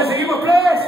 ¿Dónde seguimos, plebes?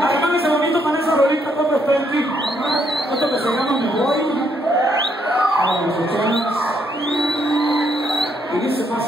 Además, ese bonito con esa rolita, ¿cuánto está aquí? ¿Cuánto que se llama Me Voy? A ochonas. Y dice más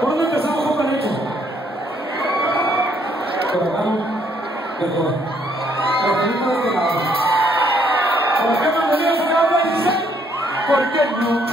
¿Por empezamos con derecho? Con la mejor. De ¿Por qué cuando ¿Por qué no? No.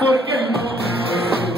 ¿Por qué no?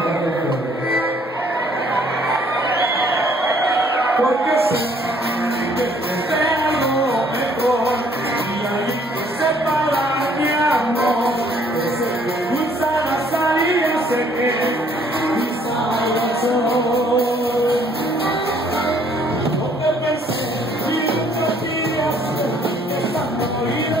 Oh, yeah.